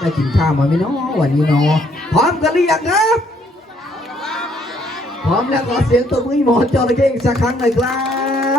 ได้กินข้าวมาไหมเนาะวันนี้เนาะพร้อมกันหรือยังครับ พร้อมแล้วขอเสียงตัวมือหมอจระเข้อีกสักครั้งหน่อยครั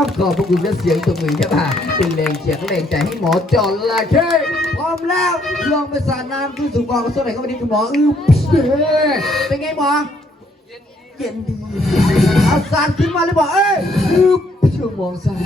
บขอพระคุณและเสียงตัวมือใช่ป่ะเป็นแรงเสียงแรงใจให้หมอจอระเข้พร้อมแล้วลองไปสาดน้ำขึ้นสู่กองกระสุนไหนก็วันนี้คุณหมออื้อเป็นไงหมอเย็นดีเอาสาดขึ้นมาเลยบอกเอ้ยอื้อชั่วโมงสาด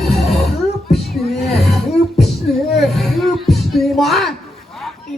อื้อ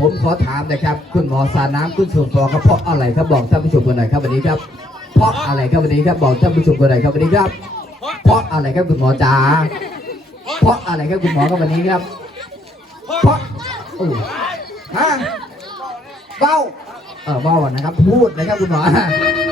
ผมขอถามนะครับ คุณหมอสาน้ำคุณส่วนฟอครับเพราะอะไรครับบอกท่านผู้ชมกันหน่อยครับวันนี้ครับ เพราะอะไรครับวันนี้ครับบอกท่านผู้ชมกันหน่อยครับวันนี้ครับเพราะเพราะอะไรครับคุณหมอจ๋าเพราะอะไรครับคุณหมอครับวันนี้ครับ เพราะโอ้ฮะเบ้าเออเบ้านะครับ พูดนะครับคุณหมอ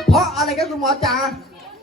เพราะอะไรครับคุณหมอจ๋า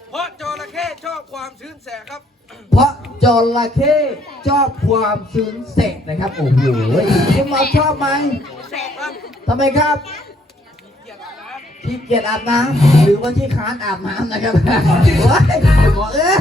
เพราะจระเข้ชอบความชื้นแสงครับ เพราะจระเข้ชอบความซึ้งเสกนะครับ โอ้โหคุณหมอชอบไหมชอบครับทำไมครับเกียรติอาบน้ขี้เกียจอาบน้ำหรือว่าที่ค้านอาบน้ำนะครับโอ้ยคุณหมอเอ้ย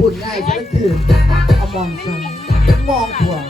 พูดง่ายซะเหลือเกินเอามองซ้ายมองขวา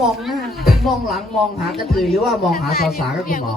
มองหน้ามองหลังมองหากระเทยหรือว่ามองหาสาวๆครับคุณหมอ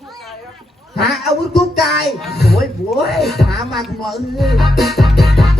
ให้เนี่ยคุณำอาวุธคู่กายครับหาอาวุธคู่กายโอ้ยโอ้ยหามาคุณหมอเอ้ย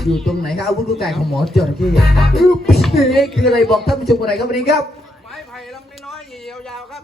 อยู่ตรงไหนครับอาวุธคู่กายของหมอจระเข้อื้อนี่คืออะไรบอกท่านผู้ชมคนไหนครับวันนี้ครับ ไม้ไผ่ลำน้อยๆเหยียวยาวๆครับ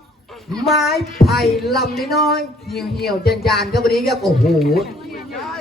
ไม้ไผ่ลำน้อยๆเหี่ยวเหี่ยวๆจานจานๆครับวันนี้ครับโอ้โหใช่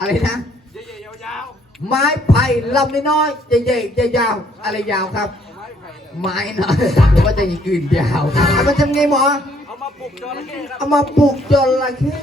อะไรนะเหยียวยาวไม้ไผ่ลำน้อยๆจะใหญ่จะยาวอะไรยาวครับๆไม้ไผ่เนี่ยไม้นะหรือว่าจะอย่างอื่นยาวเอามาทำไงหมอเอามา ปลุกจระเข้ครับ เอามาปลูกจระเข้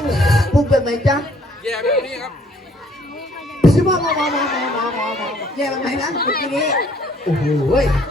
ปลูกแบบไหนจ๊ะแย่แบบนี้ครับชิบะมามามามามามามาแย่แบบไหนนะเมื่อกี้นี้ โอ้โห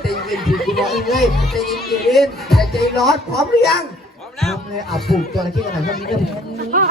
ใจเย็นทีคุณหมอเอ้ยใจเย็นเย็นๆอย่าใจร้อนพร้อมหรือยังพร้อมพแล้วร้อมเลยเอาปลูกจระเข้กันหน่อยครับนี้ก็พร้อม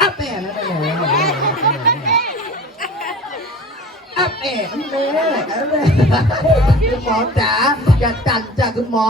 อะแม่นะแม่ อะแม่คุณหมอจ๋าอย่าจันจ้ะคุณหมอ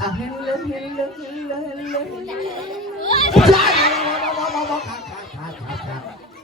อะเห็นเลยเห็นเลยเห็นเลยเห็นเลยเห็นเลยใช่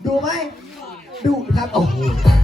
ดูไหมดูครับโอ้โห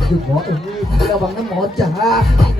คุณหมอเอ้ยระวังนะหมอจ๋า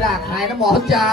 รากหายนะหมอจ๋า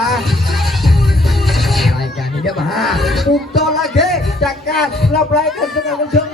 รายการนี้เดี๋ยวมาปลุกจระเข้จากการรับรายการสกัดในช่วง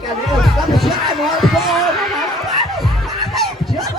ารายการนี้รับผิดชอบหมอโอ้โห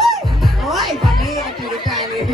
โอ้ยวันนี้จีบใจเลยห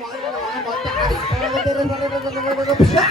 มอหมอหมอจ๋ารับผิดชอบ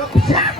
รับผิดชอบ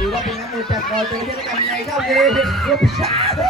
ดูว่าเป็นน้ำมือจากคอเจอที่กันไงเข้าดี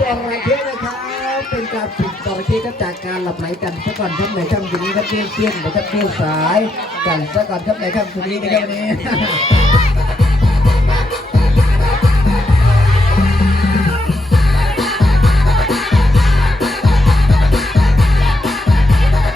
ตรงนี้หมอจระเข้นะครับเป็นการฝึกจระเข้ก็จากการหลับไหลกันซะก่อนครับในค่ำคืนนี้ครับเตี้ยนเตี้ยนนะครับเตี้ยสายกันซะก่อนครับในค่ำคืนนี้นะครับนี้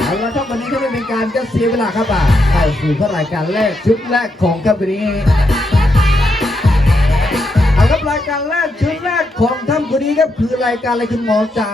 เอาละครับวันนี้ก็ไม่เป็นการจะเสียเวลาครับอะเข้าสู่เข้ารายการแรกชุดแรกของครับวันนี้ ครับรายการแรกชุดแรกของท่านคนนี้ครับคือรายการอะไรคุณหมอจ๋า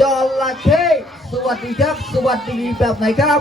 จระเข้สวัสดีครับ สวัสดีแบบไหนครับ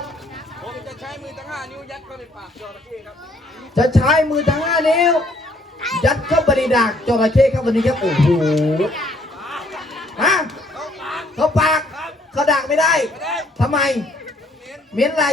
ผมจะใช้มือทั้งห้านิ้วยัดเข้าในปากจระเข้ครับจะใช้มือทั้งห้านิ้ว ยัดเข้าไปในดากจระเข้ครับวันนี้ครับโอ้โหฮะเข้าปากเขาปากเขาดากไม่ได้ไม่ได้ทำไมเน้นเม้นอะไร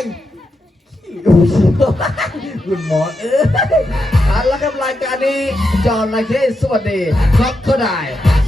คุณหมอเอ้ยเอาละครับรายการนี้จอห์นไลเคสวัสดีครับก็ได้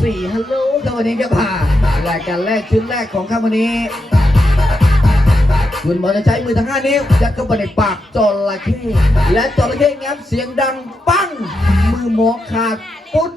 สี่ฮัลโหลครับวันนี้ครับผ่านรายการแรกชิ้นแรกของค่ำวันนี้ คุณหมอจะใช้มือทั้งห้านิ้วยัดเข้าไปในปากจอระเข้และจระเข้งับเสียงดังปั้งมือหมอขาดปุ๊ด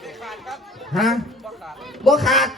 ไม่ขาดครับฮะบ่ขาดบ่ขาด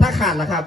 ถ้าขาดล่ะครับ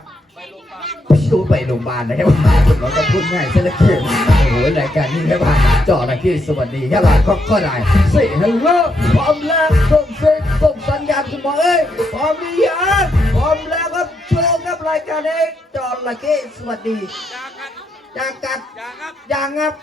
พยาบาลพี่ไปโรงพยาบาลนะครับคุณหมอก็พูดง่ายเสียเหลือเกินโอ้โหรายการนี้ครับจระเข้สวัสดีครับก็ก็ได้สิฮัลโหลพร้อมแล้วส่งเสียงส่งสัญญาณคุณหมอเอ้ยพร้อมหรือยังพร้อมแล้วก็โชว์ครับรายการเองจระเข้สวัสดียากัดจากกัดยาครับอย่างงับ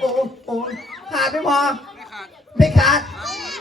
โอ้โอ้ขาดไม่พอไม่ขาดไม่ขาด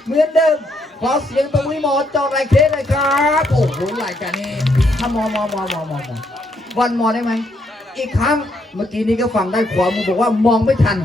เหมือนเดิมขอเสียงตรงนี้หมอจอไรเคสเลยครับ โอ้โหรายการนี้ ถ้ามอมอมอมอมอมอวันมอได้ไหม อีกครั้ง เมื่อกี้นี้ก็ฟังได้ขวามือบอกว่ามองไม่ทัน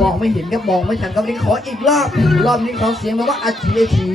มองไม่เห็นครับมองไม่ทันครับวันนี้ขออีกรอบ รอบนี้ขอเสียงแบบว่าอาชีอาชี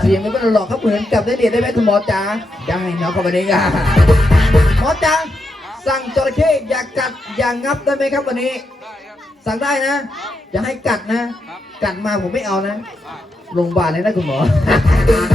เสียงไม่เป็นหลอกครับเหมือนกับได้เดียดได้ไหมคุณหมอจ๋าได้เนาะครับวันนี้อะหมอจ๋าสั่งจระเข้อย่ากัดอย่างงับได้ไหมครับวันนี้ได้ครับสั่งได้นะ อย่าให้กัดนะครับกัดมาผมไม่เอานะได้โรงพยาบาลเลยนะคุณหมอ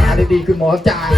เอาดีๆคุณหมอจ่าย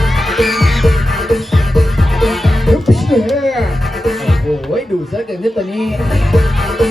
โอ้โหดูเสือเกินที่ตัวนี้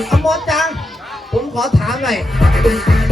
อมอจัง ผมขอถามหน่อย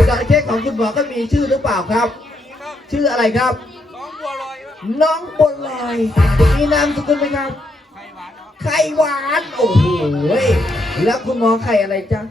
จระเข้ของคุณหมอก็มีชื่อหรือเปล่าครับ ชื่ออะไรครับ น้องบัวลอยน้องบนลอยมีนามสกุลไหมครับไข่หวานไขวาน โอ้โหแล้วคุณหมอไข่อะไรจ๊ะ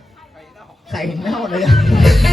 ไข่เน่าเน่าเลยครับ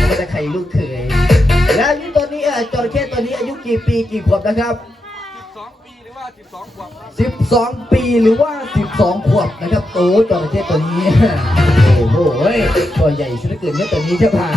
ไม่ได้ไข่ลูกเขยแล้วนี่ตัวนี้ออจระเข้ตัวนี้อายุกี่ปีกี่ขวบนะครับ 12ปีหรือว่า12ขวบครับ12 ปีหรือว่า 12 ขวบนะครับโตจระเข้ตัวนี้ โอ้โหตัวใหญ่ซะเหลือเกินเนี่ยตัวนี้ใช่ป่ะ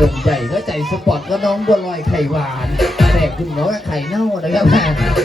ดงใหญ่ก็ใจสปอร์ตก็น้องบัวลอยไข่หวานแต่คุณน้องไข่เน่านะครับ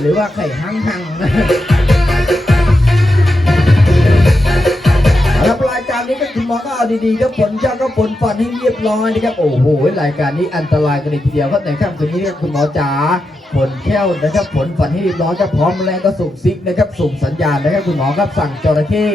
หรือว่าไข่หั่งหังๆนะ นี้ก็คุณหมอก็เอาดีๆก็ผลเจ้าก็ผลฟันให้เรียบร้อยนะครับ โอ้โหรายการนี้อันตรายกันเลยทีเดียวครับในค่ำคืนนี้เนี่ยคุณหมอจ๋าผลแค้วนะครับ ผลฟันให้เรียบร้อยก็พร้อมแล้วก็ส่งซิกนะครับส่งสัญญาณนะครับคุณหมอครับสั่งจระเข้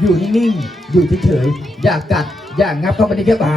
อยู่นิ่งๆอยู่เฉยๆอย่ากัดอย่างงับเข้าไปในแค่บา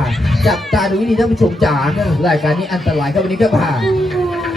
จับตาดูให้ดีท่านผู้ชมจ๋ารายการนี้อันตรายเข้าไปในแค่บา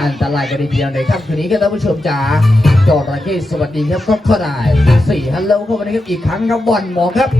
อันตรายกันเลยทีเดียวในค่ำคืนนี้ก็ท่านผู้ชมจ๋าจอระเข้สวัสดีครับก็ข้าได้สี่ฮัลโหลเข้ามาในครับอีกครั้งครับบอลหมอครับ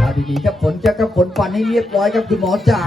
เอาดีๆครับผลจะกับผลฟันให้เรียบร้อยครับคุณหมอจ๋า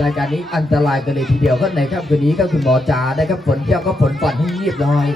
รายการนี้อันตรายกันเลยทีเดียวครับในครับคืนนี้ครับคุณหมอจ๋าได้ครับผลเที่ยวก็ผลฟันให้เรียบร้อย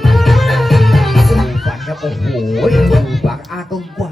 ดูฟันครับโอ้โหดูปากอากว้าง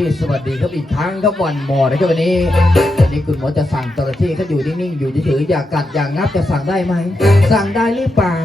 เข้สวัสดีครับอีกครั้งครับวันหมอนะครับวันนี้วันนี้คุณหมอจะสั่งจระเข้เขาอยู่นิ่งๆอยู่เฉยๆอย่ากัดอย่างงับจะสั่งได้ไหมสั่งได้หรือเปล่า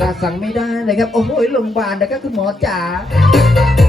ถ้าสั่งไม่ได้นะครับโอ้โหโรงพยาบาลนะครับคุณหมอจ๋า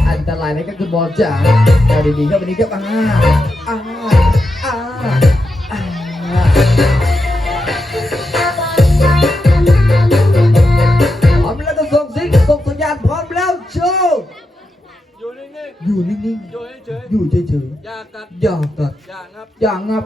อันตรายนะครับคุณหมอจ๋าเอาดีๆครับวันนี้ครับอ่าอ่าอ่าอ่า เฉยๆยากัดๆอย่ากัดยางับอย่างับ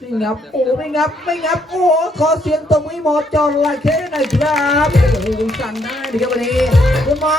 ไม่งับโอ้ไม่งับไม่งับโอ้ขอเสียงตรงนี้หมอจอระเข้หน่อยครับโอ้โหสั่งได้ดิครับวันนี้คุณหมอ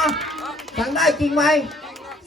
สั่งได้จริงไหม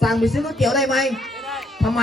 สั่งไปซื้อก๋วยเตี๋ยวได้ไหมไม่ได้ทำไม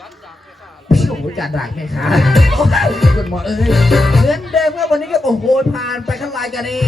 กัดจากไม่ขาดพี่โอ้ยการด่าแม่ค้าโอ้ยคุณหมอเอ้ยเหมือนเดิมครับวันนี้ก็โอ้โหผ่านไปข้างลายกันนี้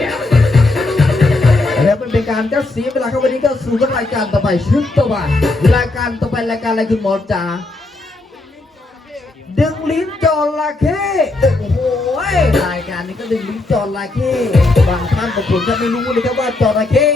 แล้วมันเป็น การก็เสียเวลาครับวันนี้ก็สู่กับรายการต่อไปชึ่งต่อไปรายการต่อไปรายการอะไรคุณหมอจ๋าดึงลิ้นจอระเข้โอ้โหรายการนี้ก็ดึงลิ้นจอระเข้บางท่านบางคนก็ไม่รู้นะครับว่าจอระเข้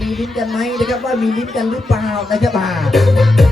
มีลิ้นกันไหมนะครับว่ามีลิ้นกันหรือเปล่านะครับอ่า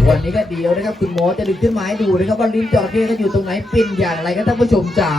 วันนี้ก็เดียวนะครับคุณหมอจะดึงขึ้นมาให้ดูนะครับว่าลิ้นจอระเข้เขาอยู่ตรงไหนเป็นอย่างไรครับท่านผู้ชมจ๋า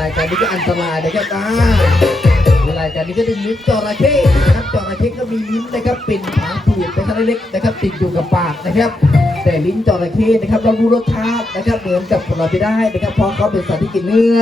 รายการนี้ก็อันตรายนะครับอ่า รากนี้ก็ดึงลิ้นจระเข้นะครับจระเข้ก็มีลิ้นนะครับเป็นผางผืดนะครับเล็กๆนะครับติดอยู่กับปากนะครับ แต่ลิ้นจระเข้นะครับเรารู้รสชาตินะครับเหมือนกับคนเราไปได้นะครับเพราะเขาเป็นสัตว์ที่กินเนื้อ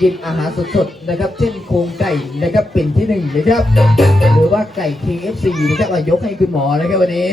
กินอาหารสดๆนะครับ เช่นโครงไก่นะครับเป็นที่หนึ่งนะครับ หรือว่าไก่ KFC นะครับเอายกให้คุณหมอนะครับวันนี้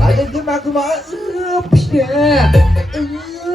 อาจจะขึ้นมาคุณหมอเออเพียเอ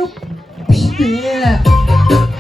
อพียเออ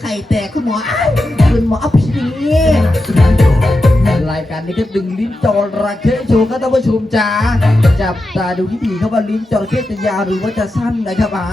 ไข่แตกคุณหมออ้าวคุณหมออาเพียรายการนี้ก็ดึงลิ้นจระเข้โชว์ครับท่านผู้ชมจ๋าจับตาดูที่ดีครับว่าลิ้นจระเข้จะยาวหรือว่าจะสั้นนะครับอ่า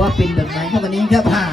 ว่าเป็นแบบไหนครับวันนี้ครับอ่า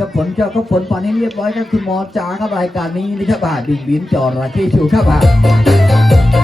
ครับผลเจ้าก็ผลฟันให้เรียบร้อยครับคุณหมอจ๋าครับรายการนี้นะครับอ่าดึงลิ้นจอระเข้ชูครับอ่า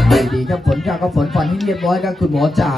เอาดีๆครับผลเจ้าก็ผลฟันให้เรียบร้อยครับคุณหมอจ๋า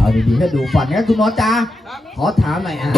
เอาดีๆก็ดูฟันนะครับคุณหมอจ๋าครับขอถามหน่อยอะ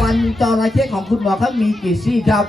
ฟันจระเข้ของคุณหมอครับมีกี่ซี่ครับ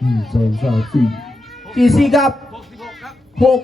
อืมสองสามสี่กี่ซี่ครับ 66ครับ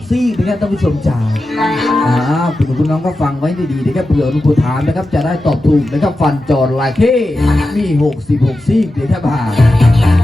66 ซี่นะครับท่านผู้ชมจ๋าอ่าคุณคุณน้องก็ฟังไว้ดีๆนะครับเผื่อคุณผู้ถามนะครับจะได้ตอบถูกนะครับฟันจอระเข้มี 66 ซี่นะครับอ่า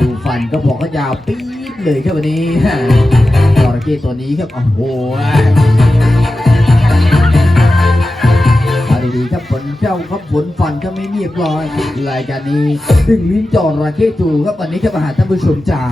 ดูฟันก็บอกก็ยาวปี๊ดเลยครับวันนี้จระเข้ตัวนี้ครับโอ้โห ผลเจ้าครับผลฟันก็ไม่เรียบร้อยรายการนี้ดึงลิ้นจอระเข้จูครับวันนี้จะมาหารท่านผู้ชมจ๋า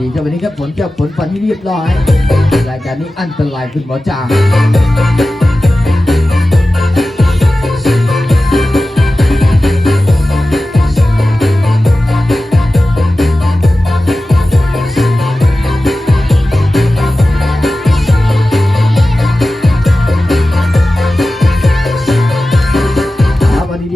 ดีๆครับวันนี้ครับผลกับผลฟันที่เรียบร้อย รายการนี้อันตรายคุณหมอจ๋า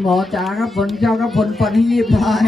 คุณหมอจ๋าครับผลเจ้าครับผลฟันที่เรียบร้อย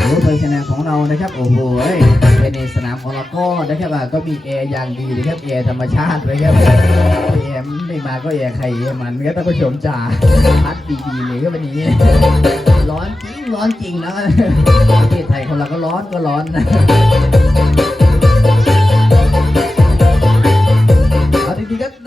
โอ้โหสนามของเรานะครับ โอ้โหไปในสนามของเราก็นะครับอะก็มีแอร์อย่างดีนะครับแอร์ธรรมชาตินะครับแอร์ไม่มาก็แอร์ใครแอร์มันก็ท่านผู้ชมจ๋าพัดดีๆเลยก็วันนี้ร้อนจริงร้อนจริงนะประเทศไทยของเราก็ร้อนก็ร้อนนะ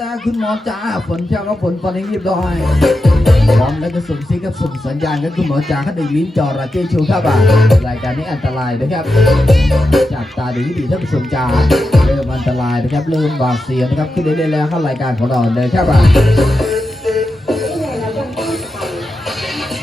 ดีๆก็คุณหมอจ้าฝนเช้าก็ฝนตอนนี้เรียบด้อยพร้อมแล้วก็ส่งซิกกับส่งสัญญาณกับคุณหมอจ๋าเขาดึงลิ้นจอระเจ้ชูครับอะรายการนี้อันตรายนะครับจับตาดูดีท่านผู้ชมจ๋าเริ่มอันตรายนะครับเริ่มหวาดเสียวนะครับขึ้นเรื่อยแล้วเข้ารายการของเราเลยครับ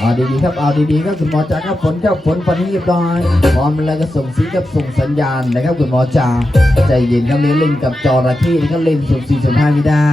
เอาดีๆครับเอาดีๆครับคุณหมอจ๋าครับฝนครับผลฟันให้เรียบร้อยพร้อมแล้วก็ส่งสีกับส่งสัญญาณนะครับคุณหมอจ๋าใจเย็นครับเล่นเล่นกับจอระเข้นะครับเล่นสุ่มสี่สุ่มห้าไม่ได้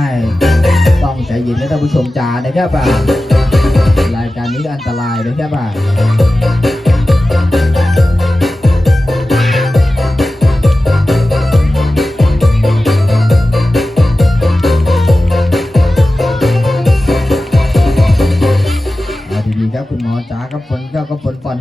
ต้องใจเย็นนะท่านผู้ชมจ๋านะครับอะรายการนี้อันตรายนะครับ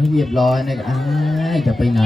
ให้เรียบร้อยนะครับอ้ายจะไปไหน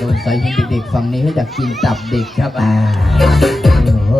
สงสัยเห็นเด็กๆฝั่งนี้เขาอยากกินตับเด็กครับอ่าโอ้โห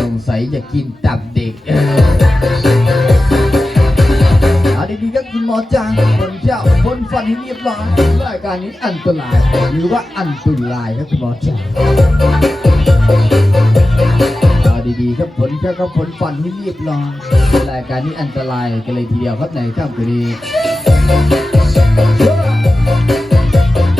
สงสัยจะกินตับเด็กเอาดีๆครับคุณหมอจางคนเจ้าคนฟันให้เรียบร้อยรายการนี้อันตราย หรือว่าอันตรายครับคุณหมอจางเอาดีๆครับผลเจ้าก็ผลฟันให้เรียบร้อยรายการนี้อันตรายกันเลยทีเดียวครับในค่ำคืนนี้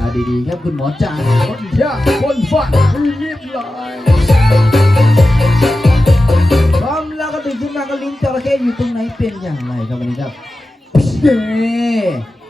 อาดีๆครับคุณหมอจางคนเจ้าคนฟันให้เรียบร้อยพร้อมแล้วก็ตื่นขึ้นมาก็ลิ้นจระเข้อยู่ตรงไหนเป็นอย่างไรครับวันนี้ครับเย้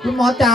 คุณหมอจ๋า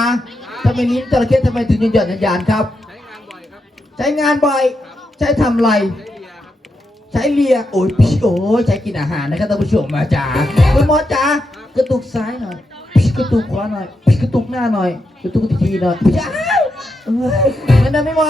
ทำไมลิ้นจระเข้ทำไมถึงยืนหยัดยานครับ ใช้งานบ่อยครับ ใช้งานบ่อย ใช้ทำอะไร ใช้ ใช้เลียโอ้ยพี่โอ้ยใช้กินอาหารนะครับท่านผู้ชมมาจ๋าคุณหมอจ๋ากระตุกซ้ายหน่อยพี่กระตุกขวาหน่อยพี่กระตุกหน้าหน่อยกระตุกทีหน่อยพี่จ้าเออมันเดิมไหมหมอ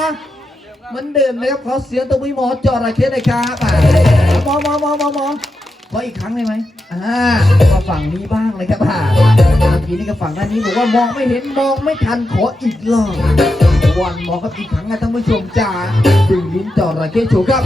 มันเดิมนะครับขอเสียงตะวีหมอจอระเข้หน่อยครับอะหมอหมอหมอหมอหมอ ออีกครั้งได้ไหมอ่ามาฝั่งนี้บ้างเลยครับอ่าเมื่อกี้นี่ก็ฝั่งด้านนี้บอกว่ามองไม่เห็นมองไม่ทันขออีกรอบวันมองครับอีกครั้งนะท่านผู้ชมจ้าดึงลิ้นจอระเข้โชว์ครับ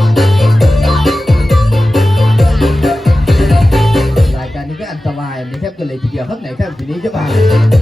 รายการนี้ก็อันตรายนะครับกันเลยทีเดียวครับไหนครับทีนี้จะมา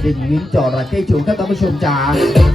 ดึงลิ้นจอระเข้โชว์ครับท่านผู้ชมจ้า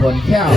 ผลแก้ว